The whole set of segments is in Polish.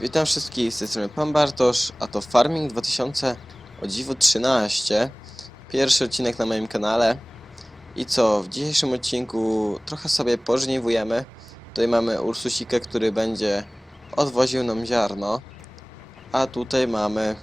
Witam wszystkich z tej strony Pan Bartosz, a to Farming 2000 o dziwo 13. Pierwszy odcinek na moim kanale. I co, w dzisiejszym odcinku trochę sobie pożniwujemy. Tutaj mamy Ursusikę, który będzie odwoził nam ziarno. A tutaj mamy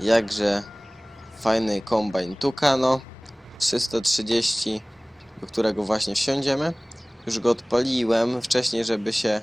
jakże fajny kombajn Tucano 330, do którego właśnie wsiądziemy. Już go odpaliłem wcześniej, żeby się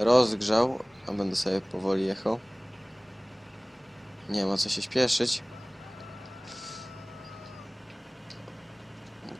rozgrzał, a będę sobie powoli jechał. Nie ma co się śpieszyć.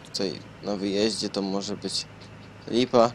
Tutaj na wyjeździe to może być lipa.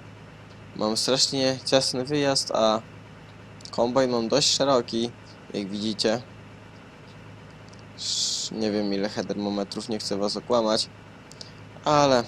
Mam strasznie ciasny wyjazd, a kombajn mam dość szeroki, jak widzicie. Nie wiem ile termometrów, nie chcę was okłamać, ale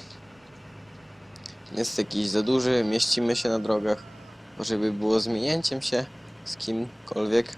jest jakiś za duży, mieścimy się na drogach żeby było zmienięciem się z kimkolwiek,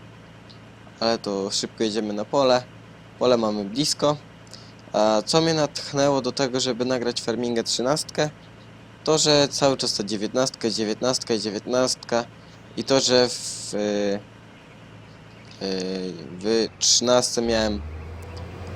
ale to szybko jedziemy na pole. Pole mamy blisko. A co mnie natchnęło do tego, żeby nagrać Farmingę 13? To, że cały czas to 19, 19 i 19 i to, że w, y, y, w 13 miałem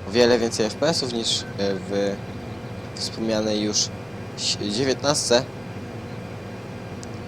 o wiele więcej FPS-ów niż y, w wspomnianej już 19.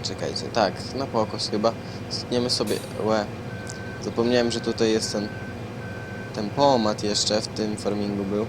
Czekajcie, tak, na pokos chyba. Stniemy sobie. Łe. Zapomniałem, że tutaj jest ten tempomat jeszcze w tym farmingu był.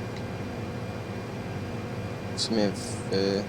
W sumie w y,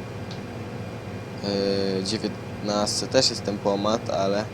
y, 19 też jest tempomat, ale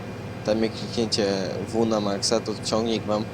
tam jak kliknięcie W na maksa, to ciągnik wam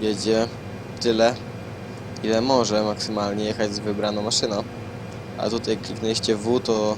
jedzie tyle, ile może maksymalnie jechać z wybraną maszyną. A tutaj jak kliknęliście W, to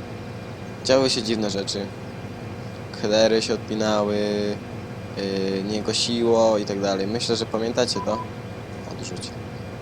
działy się dziwne rzeczy headery się odpinały, yy, nie kosiło i tak dalej. Myślę, że pamiętacie to. Odrzuć.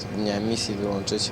Zapomniałem misji wyłączyć.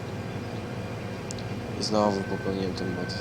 I znowu popełniłem ten błąd.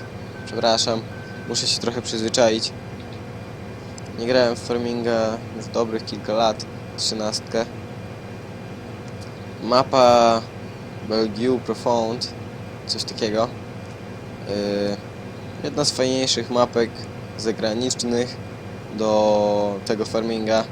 Przepraszam, muszę się trochę przyzwyczaić. Nie grałem w Farminga już dobrych kilka lat, trzynastkę. Mapa Belgiu Profound, coś takiego. Yy, jedna z fajniejszych mapek zagranicznych do tego farminga.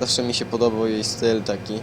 Zawsze mi się podobał jej styl taki.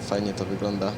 Fajnie to wygląda.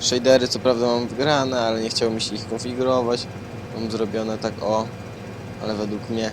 Shadery co prawda mam wgrane, ale nie chciało mi się ich konfigurować. Mam zrobione tak o, ale według mnie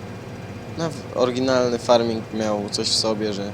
no, oryginalny farming miał coś w sobie, że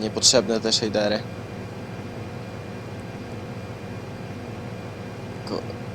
niepotrzebne te shadery.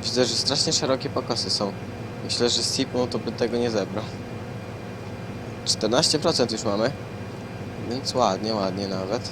Widzę, że strasznie szerokie pokosy są. Myślę, że z Sipą to by tego nie zebrał. 14% już mamy. Więc ładnie, ładnie nawet.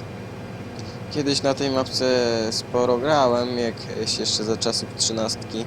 Kiedyś na tej mapce sporo grałem, jak się jeszcze za czasów trzynastki.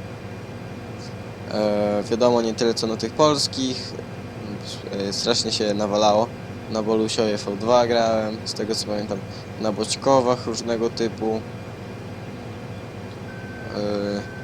E, wiadomo, nie tyle co na tych polskich. E, strasznie się nawalało. Na Bolusiowie V2 grałem, z tego co pamiętam. Na Boćkowach różnego typu. E,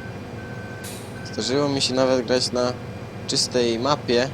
Zdarzyło mi się nawet grać na czystej mapie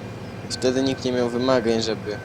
i wtedy nikt nie miał wymagań, żeby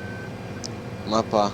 mapa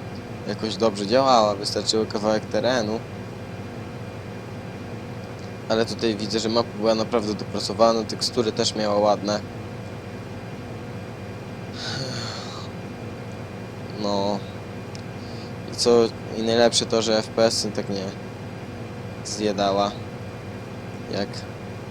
jakoś dobrze działała, wystarczyło kawałek terenu. Ale tutaj widzę, że mapa była naprawdę dopracowana, tekstury też miała ładne. No. I co i najlepsze to, że FPS tak nie zjadała jak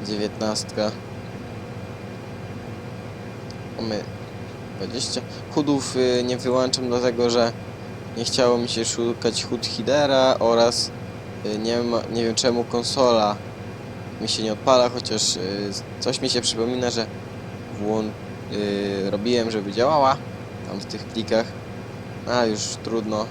dziewiętnastka. Mamy 20. Hudów nie wyłączam dlatego, że nie chciało mi się szukać hud headera oraz y, nie, ma, nie wiem czemu konsola mi się nie odpala, chociaż y, coś mi się przypomina, że włą- y, robiłem, żeby działała tam w tych plikach. A już trudno.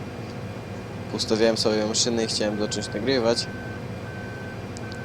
Ustawiałem sobie maszyny i chciałem zacząć nagrywać.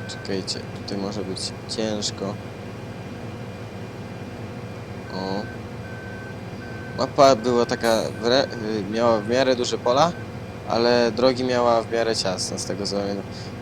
Czekajcie, tutaj może być ciężko. O. Mapa była taka, y, miała w miarę duże pola, ale drogi miała w miarę ciasne, z tego co.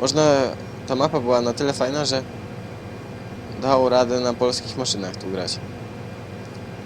Można, ta mapa była na tyle fajna, że dało radę na polskich maszynach tu grać.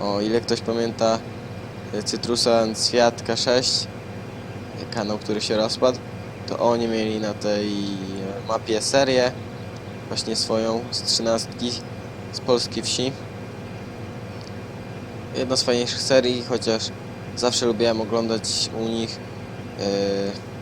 O, ile ktoś pamięta y, Cytrusa Światka 6, y, kanał, który się rozpadł, to oni mieli na tej mapie serię, właśnie swoją, z trzynastki, z polskiej wsi. Jedna z fajniejszych serii, chociaż zawsze lubiłem oglądać u nich yy,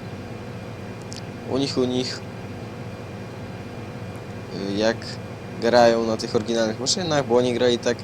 u nich, u nich yy, jak grają na tych oryginalnych maszynach, bo oni grali tak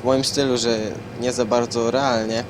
w moim stylu, że nie za bardzo realnie.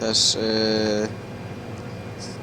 Też yy,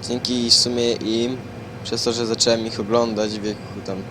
dzięki w sumie im, przez to, że zacząłem ich oglądać w wieku tam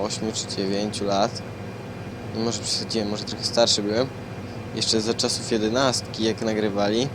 8 czy 9 lat, może przesadziłem, może trochę starszy byłem, jeszcze za czasów jedenastki, jak nagrywali,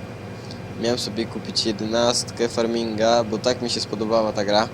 miałem sobie kupić jedenastkę farminga, bo tak mi się spodobała ta gra.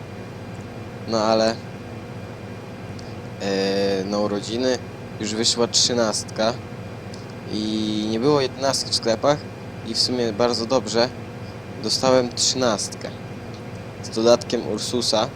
No ale e, na urodziny już wyszła trzynastka i nie było jedenastki w sklepach i w sumie bardzo dobrze dostałem trzynastkę z dodatkiem Ursusa.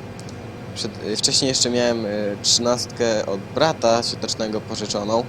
Przed, wcześniej jeszcze miałem e, trzynastkę od brata siódmego pożyczoną,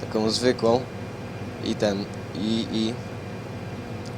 taką zwykłą i ten i, i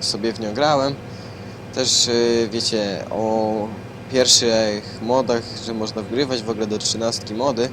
sobie w nią grałem. Też e, wiecie o pierwszych modach, że można wgrywać w ogóle do 13 mody.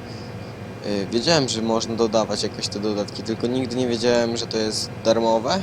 E, Wiedziałem, że można dodawać jakoś te dodatki, tylko nigdy nie wiedziałem, że to jest darmowe,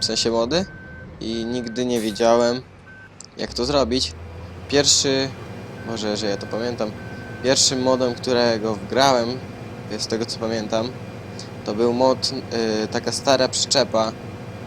w sensie mody i nigdy nie wiedziałem jak to zrobić. Pierwszy, może że ja to pamiętam, pierwszym modem, którego wgrałem, z tego co pamiętam, to był mod, y, taka stara przyczepa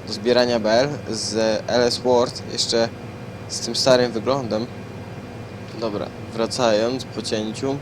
do zbierania bel z LS Word, jeszcze z tym starym wyglądem. Dobra, wracając po cięciu,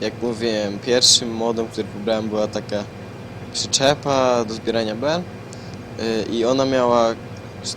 jak mówiłem, pierwszym modem, który wybrałem była taka przyczepa do zbierania bel y, i ona miała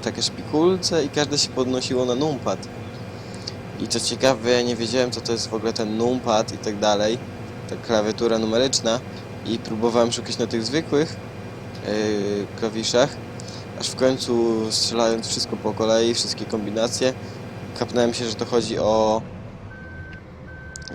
takie szpikulce i każde się podnosiło na numpad. I co ciekawe, ja nie wiedziałem co to jest w ogóle ten numpad i tak dalej, ta klawiatura numeryczna i próbowałem szukać na tych zwykłych yy, klawiszach, aż w końcu strzelając wszystko po kolei, wszystkie kombinacje, kapnąłem się, że to chodzi o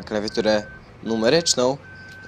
klawiaturę numeryczną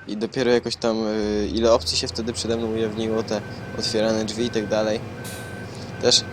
i dopiero jakoś tam yy, ile opcji się wtedy przede mną ujawniło, te otwierane drzwi i tak dalej. Też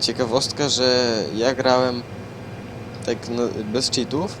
ciekawostka, że ja grałem tak no, bez cheatów,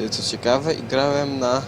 yy, co ciekawe, i grałem na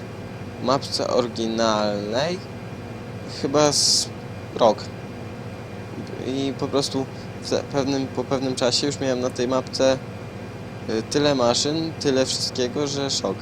mapce oryginalnej chyba z rok. I po prostu pewnym, po pewnym czasie już miałem na tej mapce y, tyle maszyn, tyle wszystkiego, że szok.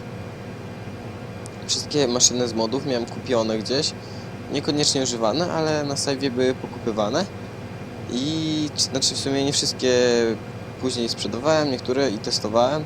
Wszystkie maszyny z modów miałem kupione gdzieś, niekoniecznie używane, ale na sejwie były pokupywane. I czy- znaczy w sumie nie wszystkie później sprzedawałem, niektóre i testowałem,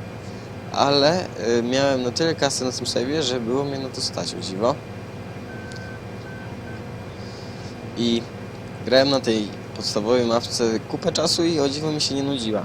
ale y, miałem na tyle kasy na tym save'ie, że było mnie na to stać, o dziwo. I grałem na tej podstawowej mapce kupę czasu i o dziwo mi się nie nudziła.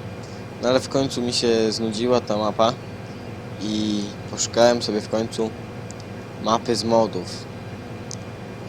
No ale w końcu mi się znudziła ta mapa i poszukałem sobie w końcu mapy z modów.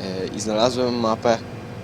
Yy, I znalazłem mapę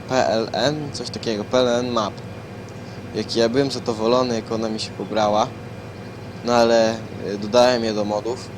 PLN, coś takiego, PLN Map. Jak ja byłem zadowolony, jak ona mi się pobrała. No ale y, dodałem je do modów.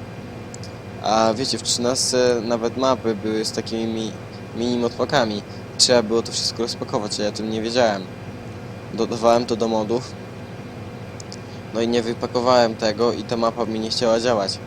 A wiecie, w 13 nawet mapy były z takimi mi, mini modpakami. Trzeba było to wszystko rozpakować, a ja o tym nie wiedziałem. Dodawałem to do modów. No i nie wypakowałem tego i ta mapa mi nie chciała działać.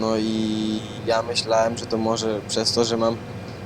No i ja myślałem, że to może przez to, że mam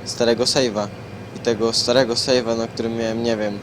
starego save'a. I tego starego save'a, na którym miałem, nie wiem,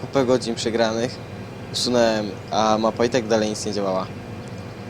kupę godzin przegranych, usunąłem, a mapa i tak dalej nic nie działała.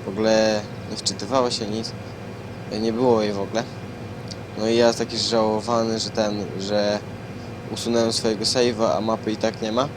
W ogóle nie wczytywało się nic, nie było jej w ogóle. No i ja taki żałowany, że ten, że usunąłem swojego save'a, a mapy i tak nie ma.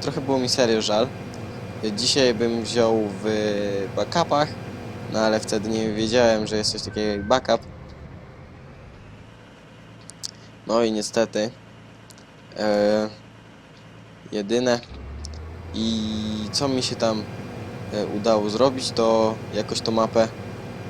Trochę było mi serio żal. Dzisiaj bym wziął w backupach, no ale wtedy nie wiedziałem, że jest coś takiego jak backup. No i niestety e, jedyne i co mi się tam e, udało zrobić, to jakoś tą mapę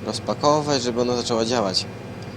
rozpakować, żeby ona zaczęła działać.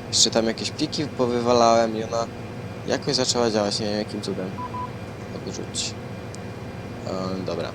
Jeszcze tam jakieś pliki powywalałem i ona jakoś zaczęła działać, nie wiem jakim cudem. Odrzuć. E, dobra.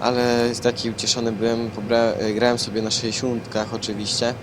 Ale taki ucieszony byłem, e, grałem sobie na 60 oczywiście.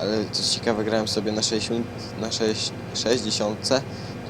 Ale co ciekawe, grałem sobie na 60, na 6, 60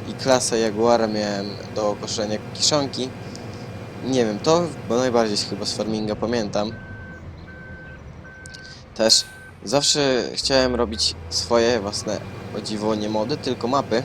i klasę Jaguara miałem do koszenia kiszonki. Nie wiem, to bo najbardziej chyba z farminga pamiętam. Też zawsze chciałem robić swoje własne o dziwo nie mody, tylko mapy.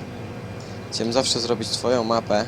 Chciałem zawsze zrobić swoją mapę,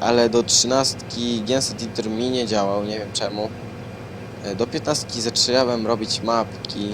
ale do 13 Genset Editor mi nie działał, nie wiem czemu. E, Do 15 zaczynałem robić mapki.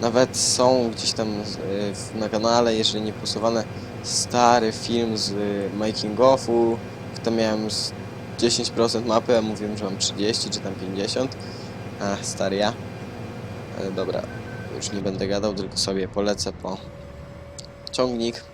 Nawet są gdzieś tam e, na kanale, jeżeli nie posuwane, stary film z e, making offu. Tam miałem z 10% mapy, a mówiłem, że mam 30 czy tam 50. A, stary ja. E, Dobra, już nie będę gadał, tylko sobie polecę po ciągnik.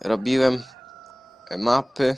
Robiłem mapy,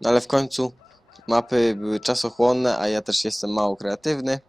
no ale w końcu mapy były czasochłonne, a ja też jestem mało kreatywny.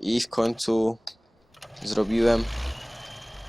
I w końcu zrobiłem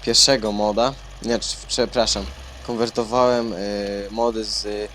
pierwszego moda. Nie, przepraszam. Konwertowałem y, mody z y,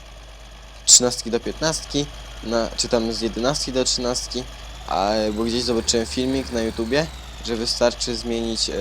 13 do 15, na, czy tam z 11 do 13, a, bo gdzieś zobaczyłem filmik na YouTubie, że wystarczy zmienić y,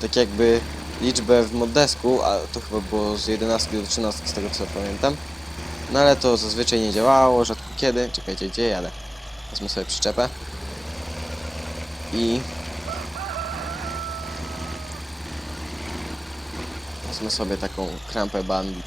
tak jakby liczbę w moddesku, a to chyba było z 11 do 13 z tego co pamiętam. No ale to zazwyczaj nie działało, rzadko kiedy. Czekajcie, gdzie jadę? Wezmę sobie przyczepę. I... Wezmę sobie taką krampę bandit.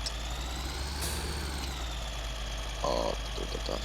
O, tu, to, to.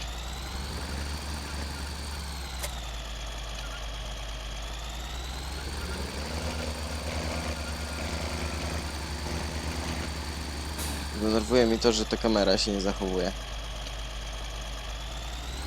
Denerwuje mi to, że ta kamera się nie zachowuje.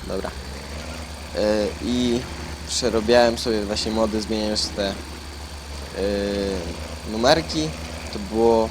Dobra. E, I przerobiałem sobie właśnie mody, zmieniając te e, numerki. To było...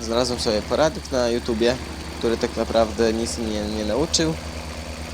Znalazłem sobie poradnik na YouTubie, który tak naprawdę nic mnie nie nauczył.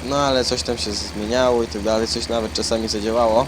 No ale coś tam się zmieniało i tak dalej, coś nawet czasami zadziałało.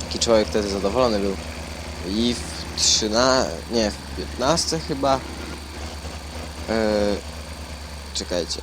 Taki człowiek wtedy zadowolony był. I w 13, nie, w 15 chyba. Yy, czekajcie.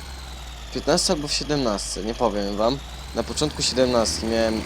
W 15 albo w 17, nie powiem wam. Na początku 17 miałem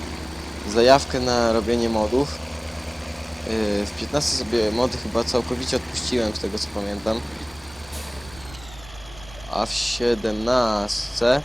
zajawkę na robienie modów. Yy, w 15 sobie mody chyba całkowicie odpuściłem z tego co pamiętam. A w 17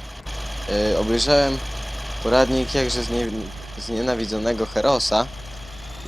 yy, obejrzałem poradnik jakże znie, znienawidzonego Herosa,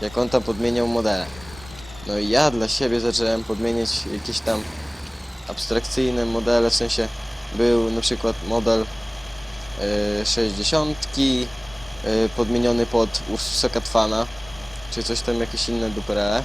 jak on tam podmieniał modele. No i ja dla siebie zacząłem podmieniać jakieś tam abstrakcyjne modele, w sensie był na przykład model yy, 60 yy, podmieniony pod Ursusa Katfana, czy coś tam jakieś inne duperele.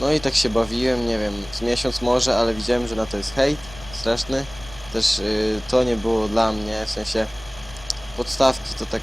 No i tak się bawiłem, nie wiem, z miesiąc może, ale widziałem, że na to jest hejt straszny. Też yy, to nie było dla mnie, w sensie podstawki to tak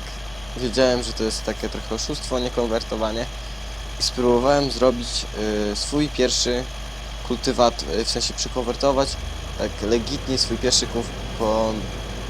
wiedziałem, że to jest takie trochę oszustwo, nie konwertowanie. I spróbowałem zrobić y, swój pierwszy kultywator, y, w sensie przekonwertować tak legitnie swój pierwszy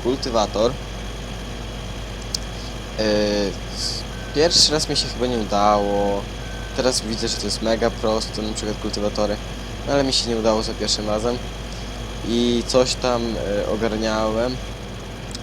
kultywator. Y, s- pierwszy raz mi się chyba nie udało. Teraz widzę, że to jest mega prosto, na przykład kultywatory. No ale mi się nie udało za pierwszym razem. I coś tam y, ogarniałem.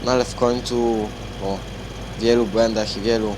No ale w końcu po wielu błędach i wielu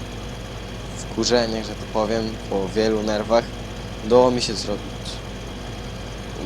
wkurzeniach, że to powiem, po wielu nerwach, udało mi się zrobić.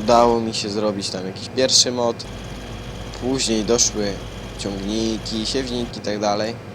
Udało mi się zrobić tam jakiś pierwszy mod, później doszły ciągniki, siewniki i tak dalej.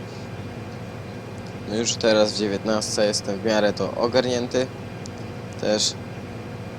No już teraz w 19 jestem w miarę to ogarnięty. Też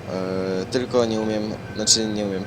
yy, tylko nie umiem, znaczy nie umiem.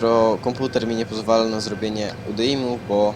Pro komputer mi nie pozwala na zrobienie UDIMów, bo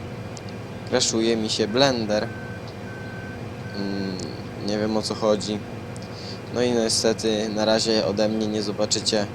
crashuje mi się Blender. Mm, nie wiem o co chodzi. No i niestety na razie ode mnie nie zobaczycie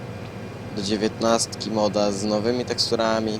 do 19 moda z nowymi teksturami.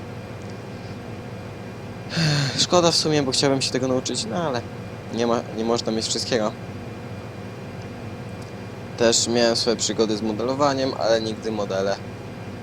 Szkoda w sumie, bo chciałbym się tego nauczyć, no ale nie, ma, nie można mieć wszystkiego. Też miałem swoje przygody z modelowaniem, ale nigdy modele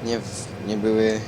nie, w, nie były,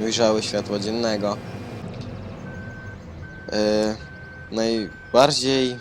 nie ujrzały światła dziennego. Yy, najbardziej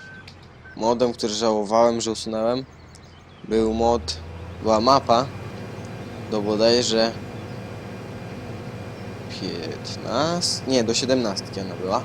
modem, który żałowałem, że usunąłem, był mod, była mapa do bodajże 15, nie, do 17 ona była.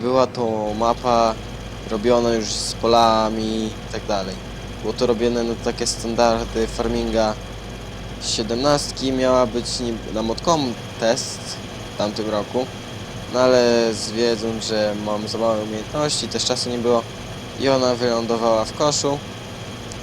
Była to mapa robiona już z polami i tak dalej. Było to robione na takie standardy farminga z 17 miała być na modcom test w tamtym roku. No ale z wiedzą, że mam za małe umiejętności, też czasu nie było i ona wylądowała w koszu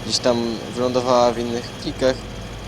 gdzieś tam wylądowała w innych plikach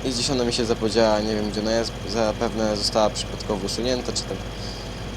i gdzieś ona mi się zapodziała, nie wiem gdzie ona jest, zapewne została przypadkowo usunięta, czy tam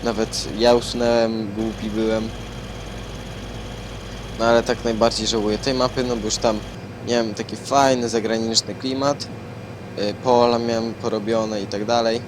nawet ja usunąłem, głupi byłem. No ale tak najbardziej żałuję tej mapy, no bo już tam miałem taki fajny zagraniczny klimat, y, pola miałem porobione i tak dalej.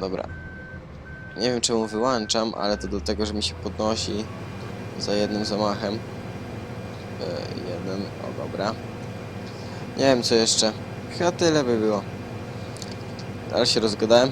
Dobra. Nie wiem czemu wyłączam, ale to dlatego, że mi się podnosi za jednym zamachem. E, jeden, o dobra. Nie wiem co jeszcze. Chyba tyle by było. Ale się rozgadałem.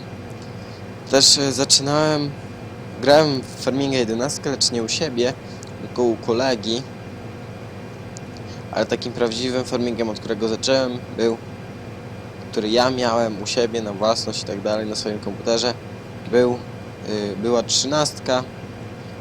Też e, zaczynałem. Grałem w Farminga 11, lecz nie u siebie, tylko u kolegi. Ale takim prawdziwym farmingiem, od którego zacząłem, był, który ja miałem u siebie na własność i tak dalej, na swoim komputerze, był, y, była trzynastka,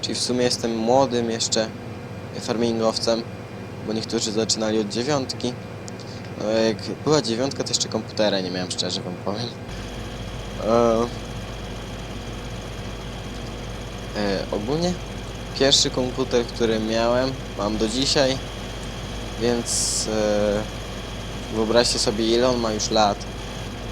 czyli w sumie jestem młodym jeszcze farmingowcem, bo niektórzy zaczynali od dziewiątki. No jak była dziewiątka, to jeszcze komputera nie miałem, szczerze wam powiem. E, e, ogólnie pierwszy komputer, który miałem, mam do dzisiaj, więc e, wyobraźcie sobie ile on ma już lat.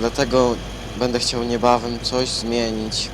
Dlatego będę chciał niebawem coś zmienić,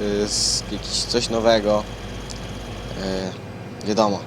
y, z jakiś coś nowego. Y, wiadomo,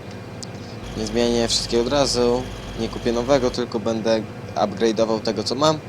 nie zmienię wszystkiego od razu, nie kupię nowego, tylko będę upgrade'ował tego co mam.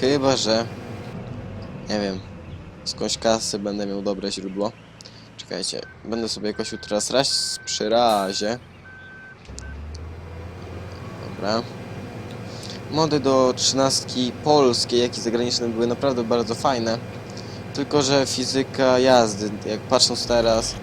Chyba, że nie wiem, skądś kasy będę miał dobre źródło. Czekajcie, będę sobie jakoś jutro raz przy razie. Dobra. Mody do trzynastki polskiej, jak i zagraniczne były naprawdę bardzo fajne. Tylko, że fizyka jazdy, jak patrząc teraz,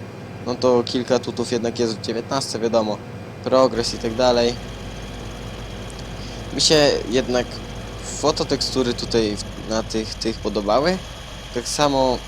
no to kilka tutów jednak jest w 19, wiadomo. Progres i tak dalej. Mi się jednak fototekstury tutaj na tych, tych podobały. Tak samo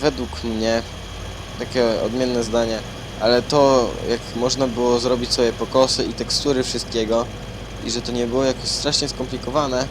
według mnie, takie odmienne zdanie, ale to jak można było zrobić sobie pokosy i tekstury wszystkiego i że to nie było jakoś strasznie skomplikowane,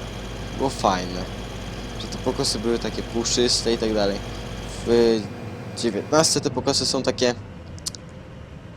było fajne. Że te pokosy były takie puszyste i tak dalej. W 19 te pokosy są takie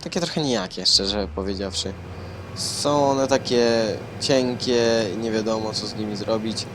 takie trochę nijakie, szczerze powiedziawszy. Są one takie cienkie nie wiadomo co z nimi zrobić.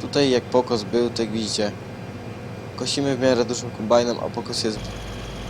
Tutaj jak pokos był, to jak widzicie, kosimy w miarę dużym kombajnem, a pokos jest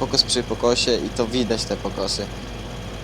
pokos przy pokosie i to widać te pokosy.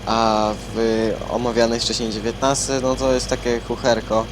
A w omawianej wcześniej 19, no to jest takie kucherko.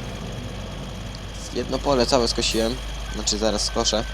Jedno pole całe skosiłem, znaczy zaraz skoszę.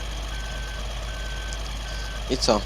I co?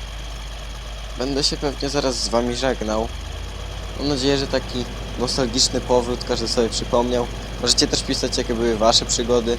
Będę się pewnie zaraz z wami żegnał. Mam nadzieję, że taki nostalgiczny powrót każdy sobie przypomniał. Możecie też pisać, jakie były wasze przygody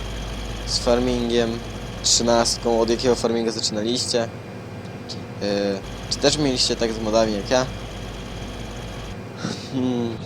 z farmingiem, trzynastką, od jakiego farminga zaczynaliście. Yy, czy też mieliście tak z modami jak ja? Hmm.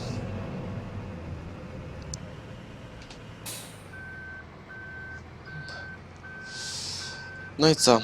No i co?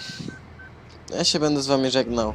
Ja się będę z wami żegnał.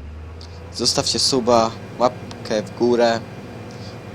Zostawcie suba, łapkę w górę.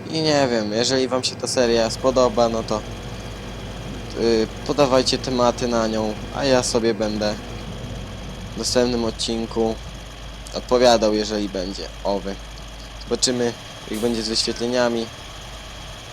I nie wiem, jeżeli wam się ta seria spodoba, no to podawajcie tematy na nią, a ja sobie będę w następnym odcinku odpowiadał, jeżeli będzie owy. Zobaczymy, jak będzie z wyświetleniami.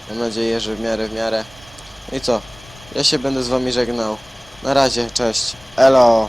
Mam nadzieję, że w miarę, w miarę. No i co? Ja się będę z wami żegnał. Na razie, cześć. Elo!